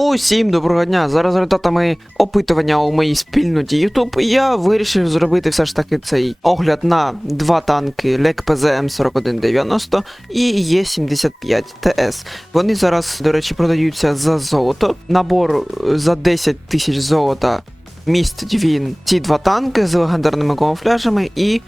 Усім доброго дня! За результатами опитування у моїй спільноті YouTube я вирішив зробити все ж таки цей огляд на два танки Лек ПЗ М4190 і Є75 ТС. Вони зараз, до речі, продаються за золото. Набор е, за 10 тисяч золота містить він ці два танки з легендарними камуфляжами і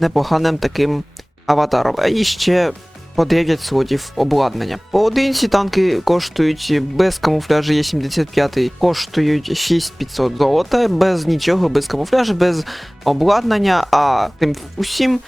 непоганим таким аватаром. А і ще по 9 слотів обладнання. Поодинці танки коштують без камуфляжу є 75 коштують 6500 золота, без нічого, без камуфляжу, без обладнання, а тим усім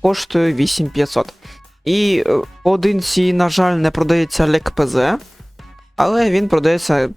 коштує 8500. І е, поодинці, на жаль, не продається лек ПЗ, але він продається,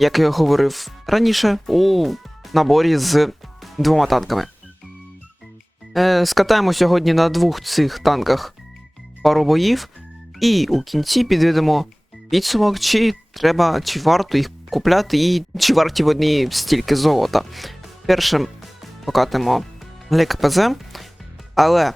як я говорив раніше, у наборі з двома танками. Е, скатаємо сьогодні на двох цих танках пару боїв, і у кінці підведемо підсумок, чи треба, чи варто їх купляти, і чи варті вони стільки золота. Першим покатимо Лек ПЗ, але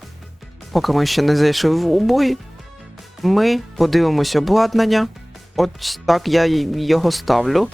поки ми ще не зайшли у бой, ми подивимося обладнання. От так я його ставлю.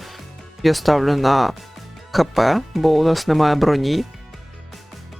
Я ставлю на ХП, бо у нас немає броні.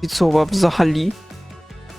Підсова взагалі.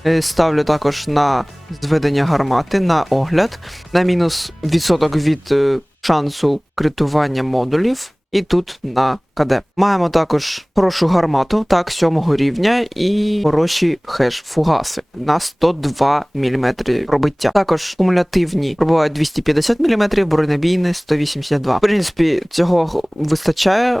Е, Ставлю також на зведення гармати, на огляд, на мінус відсоток від е, шансу критування модулів. І тут на КД. Маємо також хорошу гармату, так, 7 рівня, і хороші хеш-фугаси на 102 мм пробиття. Також кумулятивні пробивають 250 мм, бронебійні 182. В принципі, цього вистачає,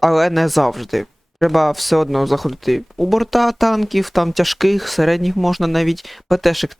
але не завжди. Треба все одно заходити у борта танків, там тяжких, середніх можна навіть ПТшек.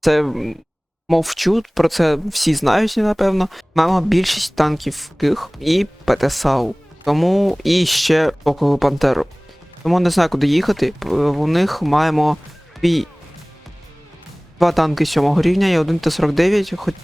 Це мовчу, про це всі знають, напевно. Маємо більшість танків ких і ПТСАУ. Тому і ще Окову Пантеру. Тому не знаю, куди їхати. У них маємо дві два танки 7 рівня і один Т-49. Хоч...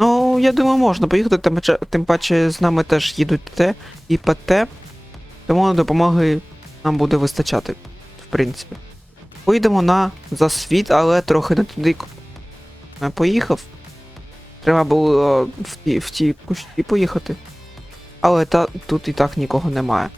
Ну, я думаю, можна поїхати, тим паче з нами теж їдуть Т і ПТ. Тому допомоги нам буде вистачати, в принципі. Поїдемо на засвіт, але трохи не туди е, поїхав. Треба було е, в ті, в ті кущі поїхати. Але та, тут і так нікого немає.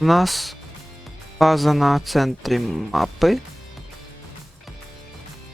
У нас база на центрі мапи.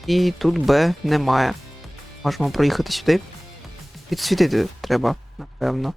І тут Б немає. Можемо проїхати сюди. Підсвітити треба, напевно.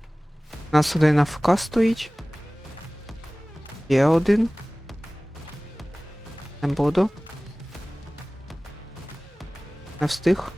У нас один АФК стоїть. Є один. Не буду. Не встиг.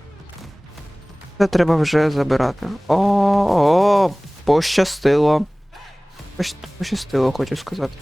Це треба вже забирати. О, о, пощастило. Пощ- Пощастило, хочу сказати.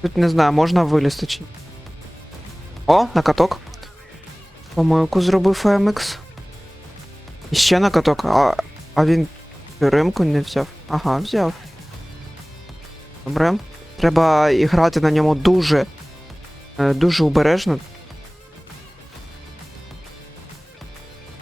Тут не знаю, можна вилізти чи. О, на каток. Помилку зробив FMX. І ще на каток. А, а він римку не взяв. Ага, взяв. Добре. Треба і грати на ньому дуже. е, Дуже обережно.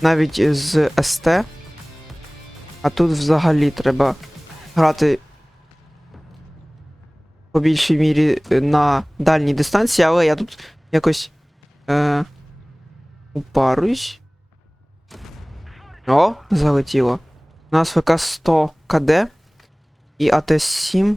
Навіть з СТ. А тут взагалі треба грати по більшій мірі е, на дальній дистанції, але я тут якось е, упаруюсь. О, залетіло. У нас ВК 100 КД і АТ-7.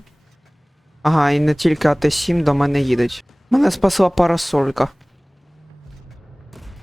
Ага, і не тільки АТ-7 до мене їдуть. Мене спасла парасолька.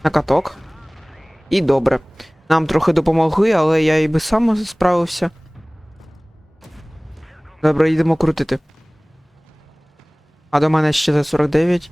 На каток. І добре. Нам трохи допомогли, але я і би сам справився. Добре, йдемо крутити. А до мене ще Т-49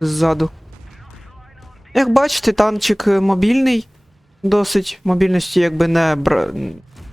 ззаду. Як бачите, танчик мобільний. Досить мобільності якби не, бра...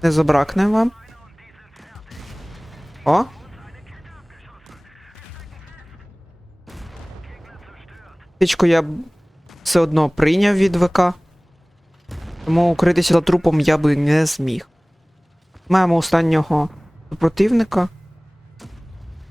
не забракне вам. О! Тичку я б все одно прийняв від ВК. Тому укритися за трупом я би не зміг. Маємо останнього противника.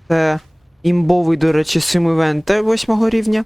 Це імбовий, до речі, симивент 8 рівня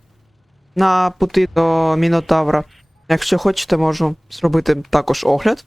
на пути до Мінотавра. Якщо хочете, можу зробити також огляд.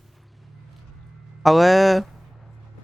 Але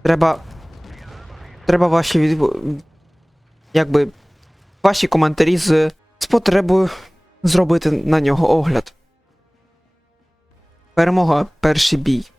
треба. Треба ваші від... якби ваші коментарі з, з потребою зробити на нього огляд. Перемога перший бій.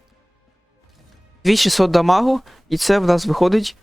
2600 дамагу, і це в нас виходить.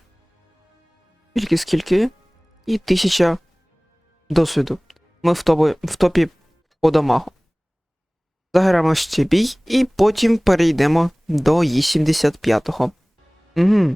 Тільки скільки? І 1000 досвіду. Ми в топі, в топі по дамагу. Заграємо ще бій, і потім перейдемо до Е75-го. Угу.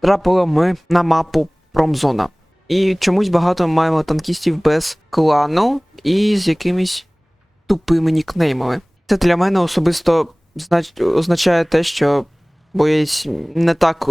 Трапили ми на мапу Промзона. І чомусь багато маємо танкістів без клану і з якимись тупими нікнеймами. Це для мене особисто знач... означає те, що боєць не так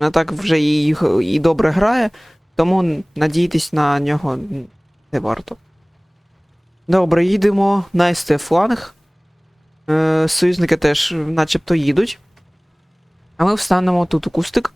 не так вже і, і добре грає, тому надіятись на нього не варто. Добре, їдемо на СТ фланг. Е, союзники теж начебто їдуть. А ми встанемо тут у кустик.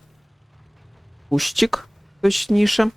Кущик, точніше.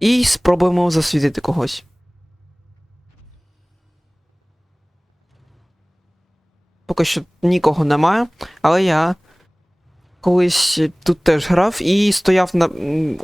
І спробуємо засвітити когось. Поки що нікого немає, але я колись тут теж грав і стояв на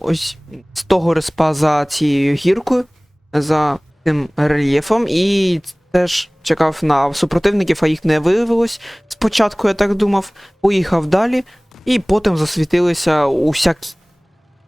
ось з того респа за цією гіркою, за тим рельєфом, і теж чекав на супротивників, а їх не виявилось. Спочатку я так думав, поїхав далі, і потім засвітилися уся,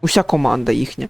уся команда їхня.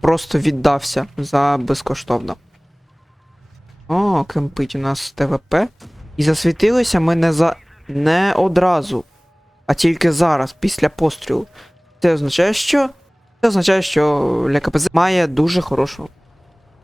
Просто віддався за безкоштовно. О, кемпить у нас ТВП. І засвітилися ми не за не одразу, а тільки зараз, після пострілу. Це означає, що. Це означає, що ЛКПЗ має дуже хорошу,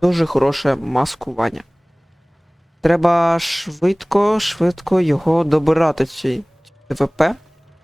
дуже хороше маскування. Треба швидко, швидко його добирати, цей ТВП.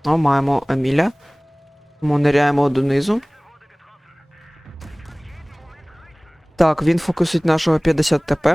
О, маємо Еміля. Тому ниряємо донизу. Так, він фокусить нашого 50 ТП.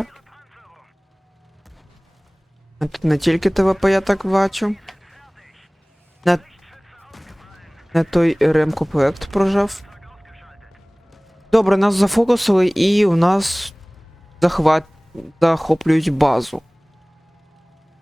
А Тут не тільки ТВП, я так бачу. Не, не той ремкомплект прожав. Добре, нас зафокусили і у нас захват... захоплюють базу.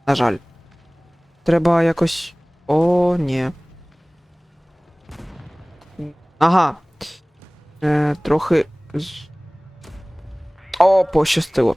На жаль. Треба якось. О, ні. Ага. Е, трохи. О, пощастило.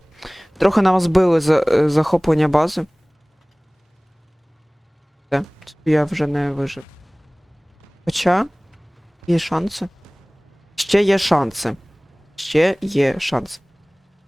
Трохи нам збили за, е, захоплення бази. Все, я вже не вижив. Хоча є шанси. Ще є шанси. Ще є шанси.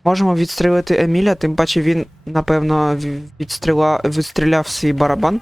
Можемо відстрілити Еміля, тим паче він, напевно, відстріла... відстріляв свій барабан.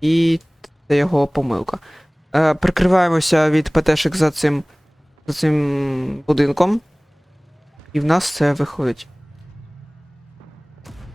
І це його помилка. Е, прикриваємося від ПТшек за цим, за цим будинком. І в нас це виходить.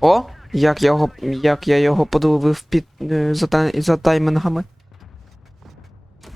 О! Як я його, як я його подоловив під, е, за, та, за таймингами.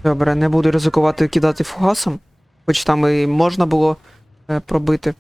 Добре, не буду ризикувати кидати фугасом. Хоч там і можна було е, пробити.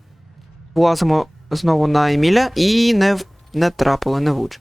Влазимо знову на Еміля і не, не трапили, не влуч.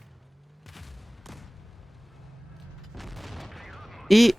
І.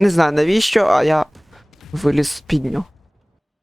Не знаю навіщо, а я виліз під нього.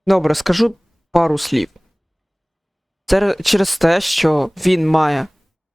Добре, скажу пару слів. Це через те, що він має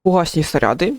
фугасні снаряди.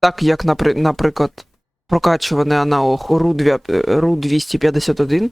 Так як, наприклад, прокачуваний аналог РУ-251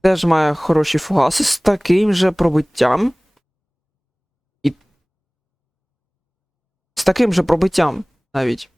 теж має хороші фугаси з таким же пробиттям. І з таким же пробиттям навіть.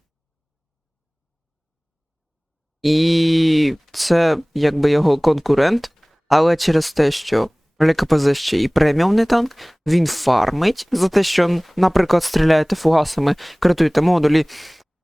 І це якби його конкурент, але через те, що ЛКПЗ ще і преміумний танк, він фармить за те, що, наприклад, стріляєте фугасами, критуєте модулі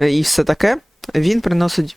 е, і все таке, він приносить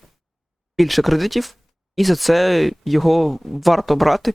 більше кредитів, і за це його варто брати.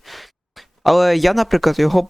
Але я, наприклад, його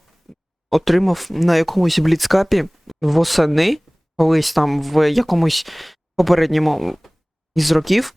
отримав на якомусь бліцкапі восени, колись там в якомусь попередньому із років.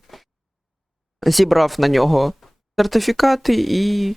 Зібрав на нього сертифікати і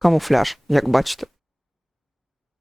камуфляж, як бачите.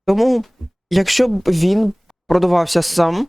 Тому, якщо б він продавався сам,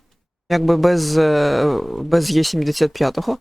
якби без, е, без Є75,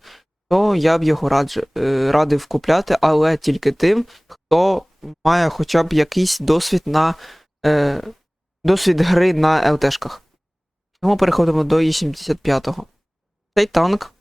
то я б його радж, е, радив купляти, але тільки тим, хто має хоча б якийсь досвід на е, досвід гри на ЛТшках. Тому переходимо до Є75. Цей танк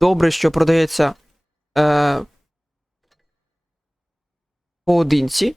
добре, що продається е, поодинці,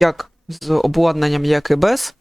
як з обладнанням, як і без.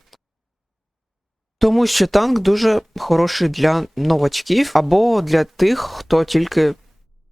Тому що танк дуже хороший для новачків або для тих, хто тільки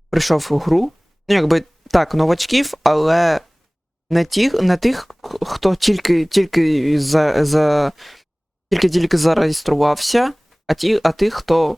прийшов у гру. Ну, якби так, новачків, але не тих, не тих, хто тільки, тільки за, за тільки тільки зареєструвався, а ті, а тих, хто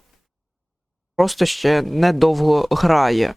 просто ще недовго грає.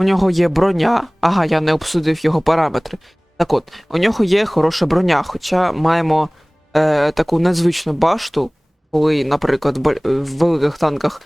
У нього є броня. Ага, я не обсудив його параметри. Так от, у нього є хороша броня, хоча маємо е, таку незвичну башту, коли, наприклад, в великих танках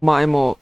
маємо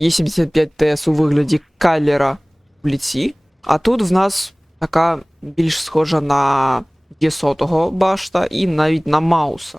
Е75 ТС у вигляді кайлера в ліці, а тут в нас така більш схожа на Є100 башта і навіть на Мауса.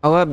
Але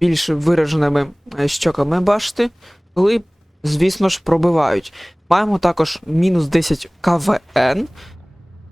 більш вираженими е, щоками башти, коли, звісно ж, пробивають. Маємо також мінус 10 КВН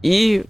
і,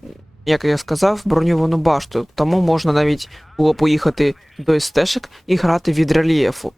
як я сказав, броньовану башту. Тому можна навіть було поїхати до СТшек і грати від рельєфу.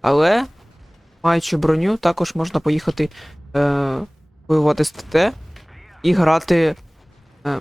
Але, маючи броню, також можна поїхати е, воювати з ТТ і грати. Е,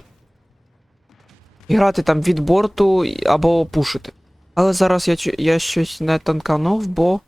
і грати там від борту або пушити. Але зараз я, я щось не танканув, бо.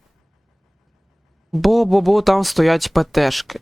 Бо, бо, бо там стоять ПТшки.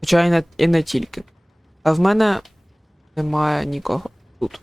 Хоча і не, і не тільки. А в мене немає нікого тут.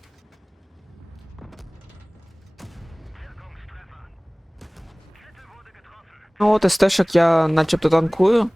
Ну от СТшок я начебто танкую.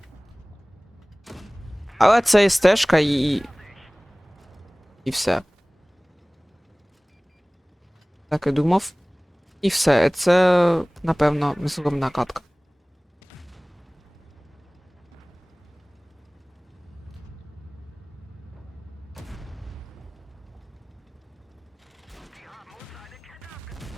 Але це СТшка і. І все. Так і думав. І все. Це, напевно, зломна катка.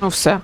Ну все.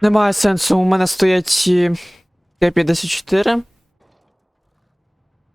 Немає сенсу, у мене стоять е, Т-54.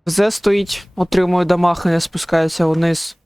Зе стоїть, отримує дамаг і не спускається вниз.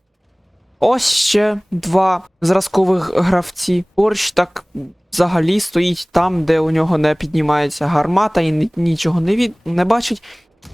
Ось ще два зразкових гравці. Борщ так взагалі стоїть там, де у нього не піднімається гармата і нічого не, від... не бачить.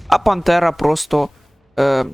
А Пантера просто. Е...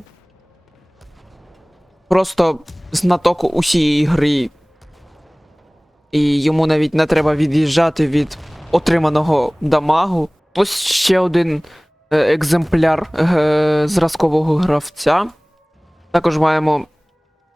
Просто знаток усієї гри. І йому навіть не треба від'їжджати від отриманого дамагу. Ось ще один е, екземпляр е, зразкового гравця. Також маємо,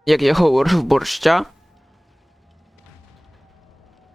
як я говорив, борща.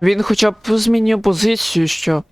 Він хоча б змінює позицію, що.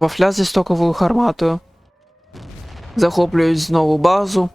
Вафля зі стоковою гарматою. Захоплюють знову базу.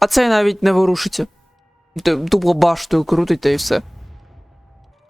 А цей навіть не ворушиться. Тупо баштою крутить та і все.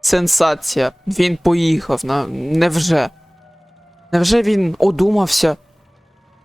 Сенсація. Він поїхав. На... Невже? Невже він одумався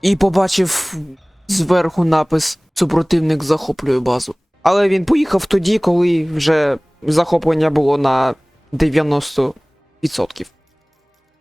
і побачив зверху напис Супротивник захоплює базу. Але він поїхав тоді, коли вже захоплення було на 90%.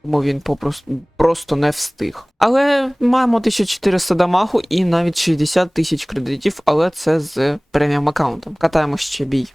Тому він попросту просто не встиг. Але маємо 1400 дамагу і навіть 60 тисяч кредитів, але це з преміум аккаунтом. Катаємо ще бій.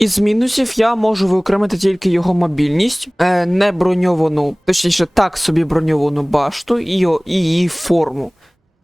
Із мінусів я можу виокремити тільки його мобільність, е, не броньовану, точніше, так собі броньовану башту і, її форму.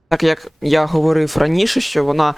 Так як я говорив раніше, що вона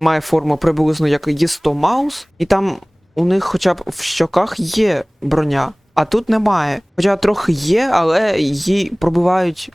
має форму приблизно як Є100 Маус, і там у них хоча б в щоках є броня, а тут немає. Хоча трохи є, але її пробивають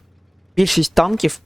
більшість танків,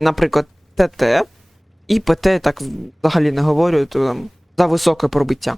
наприклад, ТТ і ПТ, так взагалі не говорю, то там за високе пробиття.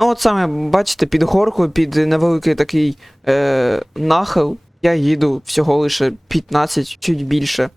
Ну, от саме, бачите, під горкою, під невеликий такий е, нахил, я їду всього лише 15, чуть більше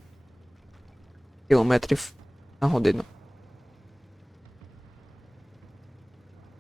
кілометрів на годину.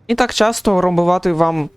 І так часто ромбувати вам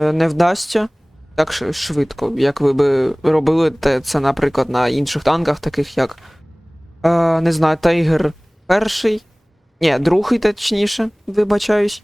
не вдасться так швидко, як ви би робили це, наприклад, на інших танках, таких як. Е, не знаю, Тайгер перший. Ні, другий, точніше, вибачаюсь.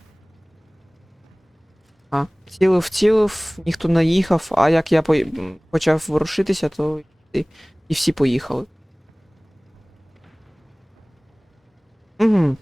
А, цілив, цілив, ніхто не їхав, а як я м, почав ворушитися, то і, і всі поїхали. Угу.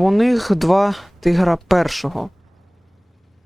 У них два тигра першого.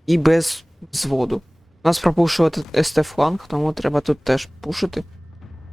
І без взводу. У нас пропушувати СТ фланг, тому треба тут теж пушити.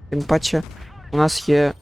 Тим паче, у нас є.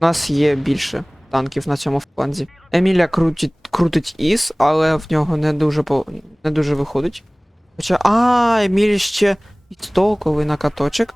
У нас є більше танків на цьому фланзі. Еміля крутить, крутить іс, але в нього не дуже по, не дуже виходить. Хоча. А, Еміль ще істоковий накаточок.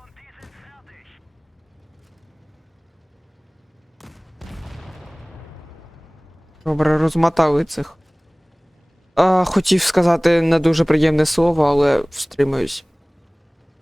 Добре, розмотали цих. А, хотів сказати не дуже приємне слово, але встримаюсь.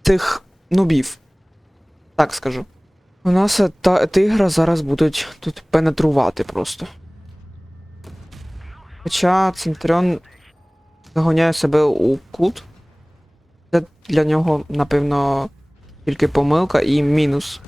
Цих нубів. Так скажу. У нас та тигра зараз будуть тут пенетрувати просто. Хоча Центріон загоняє себе у кут. Це для нього, напевно, тільки помилка і мінус.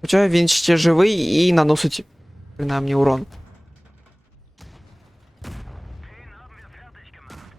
Хоча він ще живий і наносить принаймні урон.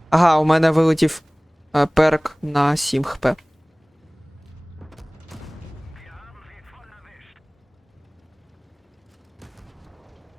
Ага, у мене вилетів е, перк на 7 хп.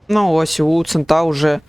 Ну, ось у цента вже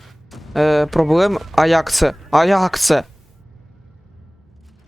е, проблем. А як це? А як це?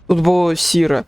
Тут було сіре.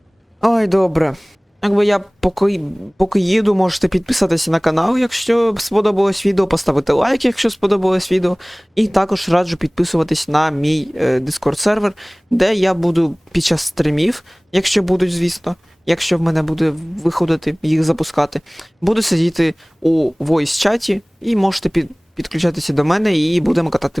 Ой, добре. Якби я поки, поки їду, можете підписатися на канал, якщо сподобалось відео, поставити лайк, якщо сподобалось відео. І також раджу підписуватись на мій е, Discord сервер, де я буду під час стримів, якщо будуть, звісно, якщо в мене буде виходити їх запускати. Буду сидіти у voice чаті і можете під, підключатися до мене і будемо катати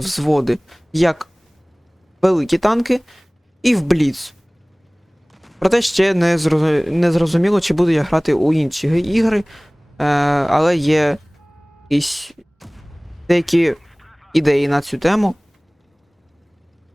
взводи. Як великі танки і в Бліц. Проте ще не, не зрозуміло, чи буду я грати у інші ігри, е, але є якісь деякі ідеї на цю тему.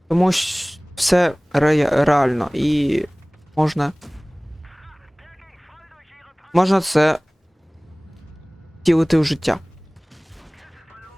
Тому що все ре... реально і можна. Можна це втілити в життя.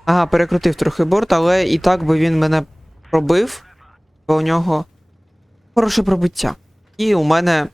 Ага, перекрутив трохи борт, але і так би він мене пробив, бо у нього хороше пробиття. І у мене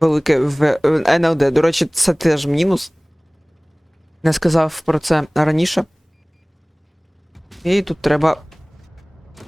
велике в НЛД. До речі, це теж мінус. Не сказав про це раніше. І тут треба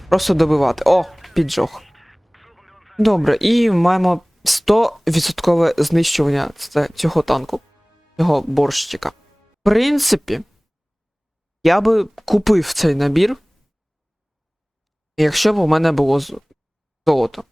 просто добивати. О, піджог. Добре, і маємо 100% знищування цього танку, цього борщика. В принципі, я би купив цей набір, якщо б у мене було золото.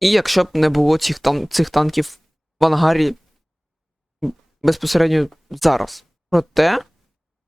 І якщо б не було цих, тан- цих танків в ангарі безпосередньо зараз. Проте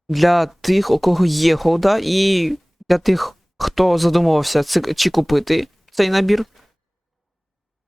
для тих, у кого є голда, і для тих, хто задумувався чи купити цей набір,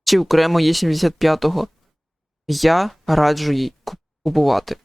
чи окремо є 75-го, я раджу їй купувати.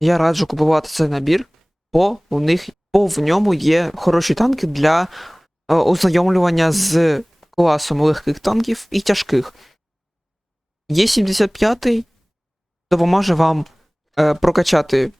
Я раджу купувати цей набір, бо у них бо в ньому є хороші танки для е, ознайомлювання з класом легких танків і тяжких. Є-75 допоможе вам е, прокачати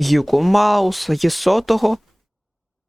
гілку Мауса, Є100,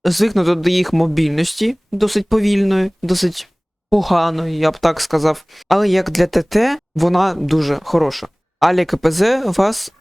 звикнути до їх мобільності досить повільної, досить поганої, я б так сказав. Але як для ТТ, вона дуже хороша. Алі КПЗ вас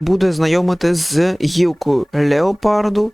буде знайомити з гілкою Леопарду.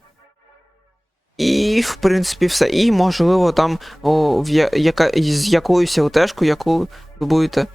І, в принципі, все. І, можливо, там о, в я, яка, з якоюсь ЛТшкою, яку ви будете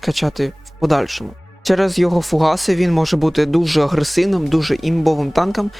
качати в подальшому. Через його фугаси він може бути дуже агресивним, дуже імбовим танком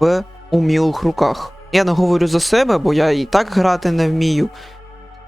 в умілих руках. Я не говорю за себе, бо я і так грати не вмію.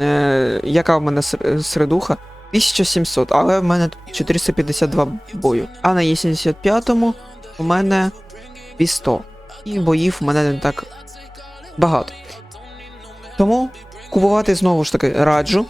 Е, яка в мене сер- середуха? 1700, але в мене 452 бою. А на Е75 у мене 200. І боїв мене не так багато. Тому купувати знову ж таки раджу.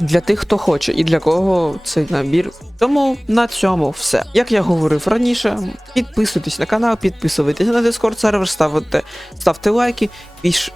Для тих, хто хоче, і для кого цей набір. Тому на цьому все. Як я говорив раніше, підписуйтесь на канал, підписуйтесь на Discord сервер, ставте, ставте лайки, піш,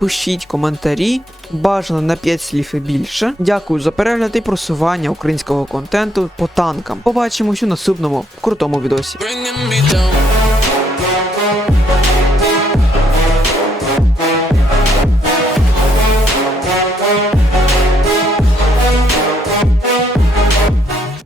пишіть коментарі, бажано на 5 слів і більше. Дякую за перегляд і просування українського контенту по танкам. Побачимось у наступному крутому down.